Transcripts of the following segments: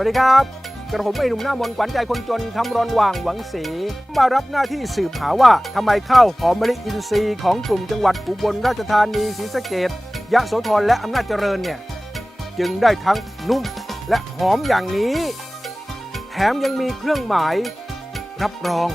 วัสดีครับ กระผมไอ้หนุ่มหน้ามนขวัญใจคนจนคำรอนว่างหวังสี มารับหน้าที่สืบหาว่าทำไมข้าวหอมมะลิอินทรีย์ของกลุ่มจังหวัดอุบลราชธานีศรีสะเกดยะโสธรและอำนาจเจริญเนี่ยจึงได้ทั้งนุ่มและหอมอย่างนี้ แถมยังมีเครื่องหมาย รับรอง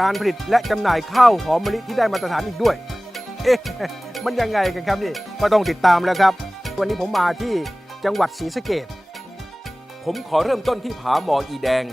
การผลิตและจำหน่ายข้าวหอมมะลิที่ได้มาตรฐานอีกด้วย เอ๊ะ มันยังไงกันครับนี่ก็ต้องติดตามแล้วครับ วันนี้ผมมาที่จังหวัดศรีสะเกด ผมขอเริ่มต้นที่ผาหมออีแดง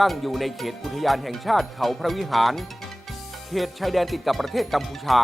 ตั้งอยู่ในเขตอุทยานแห่งชาติเขาพระวิหาร เขตชายแดนติดกับประเทศกัมพูชา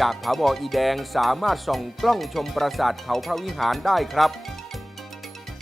จากผาหมออีแดงสามารถส่องกล้องชมปราสาทเขาพระวิหารได้ครับ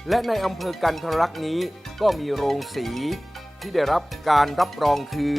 และในอำเภอกันทรลักษ์นี้ก็มีโรงสีที่ได้รับการรับรองคือ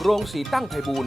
โรงสีตั้งไพบูล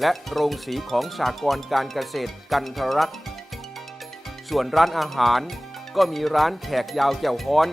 และโรงสีของสากลการเกษตรกันทรลักษ์ส่วนร้านอาหาร ก็มีร้านแขกยาวแจ่วฮ้อน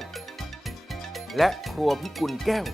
และครัวพิกุลแก้ว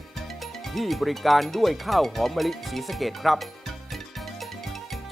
ที่บริการด้วยข้าวหอมมะลิสีสะเกดครับ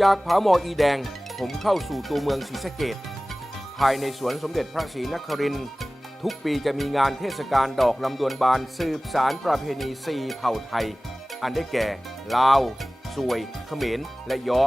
จากผาหมออีแดงผมเข้าสู่ตัวเมืองศรีสะเกดภายในสวนสมเด็จพระศรีนครินทร์ทุกปีจะมีงานเทศกาลดอกลำดวนบานสืบสารประเพณีซีเผ่าไทย อันได้แก่ ลาว สวย เขมร และยอ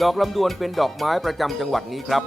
ดอกลำดวนเป็นดอกไม้ประจำจังหวัดนี้ครับ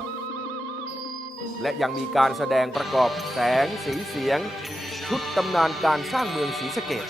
และยังมีการแสดงประกอบแสงสีเสียง ชุดตำนานการสร้างเมืองศรีสะเกด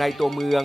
ในตัวเมือง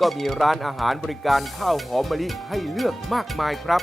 ก็มีร้านอาหารบริการข้าวหอมมะลิให้เลือกมากมายครับ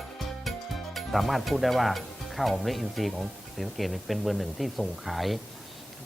สามารถพูดได้ว่าข้าวหอมมะลิอินทรีย์ของศรีสะเกดเป็นเบอร์หนึ่งที่ส่งขาย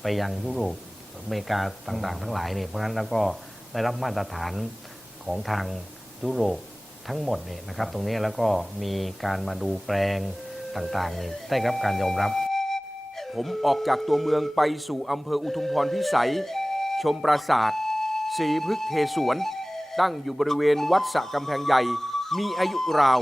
ไปยังยุโรปอเมริกาต่างๆ ทั้งหลายเนี่ยเพราะฉะนั้นแล้วก็ได้รับมาตรฐานของทางยุโรป ทั้งหมดเนี่ยนะครับตรงนี้แล้วก็มีการมาดูแปลงต่างๆเนี่ยได้รับการยอมรับ ผมออกจากตัวเมืองไปสู่อำเภออุทุมพรพิสัย ชมปราสาทศรีพฤกษ์เทสวน ตั้งอยู่บริเวณวัดสะกำแพงใหญ่ มีอายุราว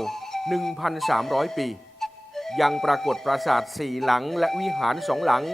1,300 ปี ยังปรากฏปราสาทสี่หลังและวิหารสองหลัง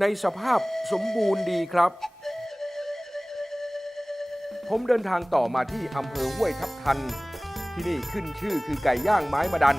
ในสภาพสมบูรณ์ดีครับ ผมเดินทางต่อมาที่อำเภอห้วยทับทัน ที่นี่ขึ้นชื่อคือไก่ย่างไม้มะดัน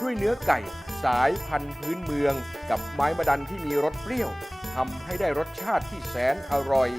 ด้วยเนื้อไก่สายพันธุ์พื้นเมือง กับไม้มะดันที่มีรสเปรี้ยวทำให้ได้รสชาติที่แสนอร่อย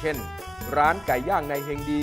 เช่น ร้านไก่ย่างในเฮงดี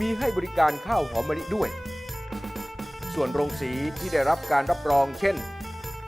มีให้บริการข้าวหอมมะลิด้วย ส่วนโรงสีที่ได้รับการรับรอง เช่น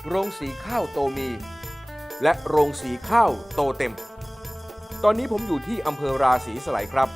โรงสีข้าวโตมี และโรงสีข้าวโตเต็ม ตอนนี้ผมอยู่ที่อำเภอราศีสไลยครับ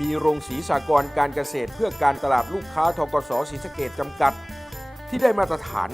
มีโรงสีสากรการเกษตรเพื่อการตลาดลูกค้าทกสศรีสะเกดจำกัด ที่ได้มาตรฐาน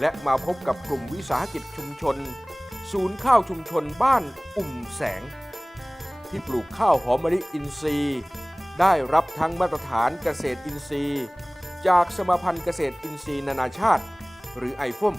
และมาพบกับกลุ่มวิสาหกิจชุมชน ศูนย์ข้าวชุมชนบ้านอุ่มแสง ที่ปลูกข้าวหอมมะลิอินทรีย์ ได้รับทั้งมาตรฐานเกษตรอินทรีย์ จากสมาพันธ์เกษตรอินทรีย์นานาชาติ หรือไอฟม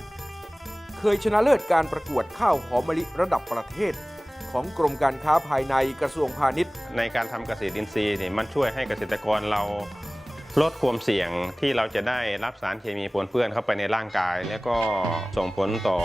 เคยชนะเลิศการประกวดข้าวหอมมะลิระดับประเทศ ของกรมการค้าภายในกระทรวงพาณิชย์ ในการทำเกษตรอินทรีย์เนี่ยมันช่วยให้เกษตรกรเราลดความเสี่ยงที่เราจะได้รับสารเคมีปนเปื้อนเข้าไปในร่างกาย แล้วก็ส่งผลต่อ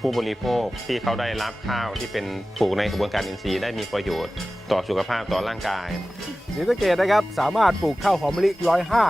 ผู้บริโภคที่เขาได้รับข้าวที่เป็นปลูกในกระบวนการอินทรีย์ได้มีประโยชน์ต่อสุขภาพต่อร่างกายศรีสะเกดนะครับสามารถปลูกข้าวหอมมะลิร้อยห้า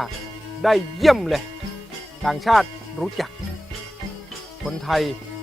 ได้เยี่ยมเลย ต่างชาติรู้จัก คนไทย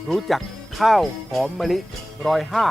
รู้จักข้าวหอมมะลิร้อยห้า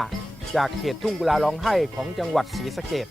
จากเขตทุ่งกุลาร้องไห้ของจังหวัดศรีสะเกด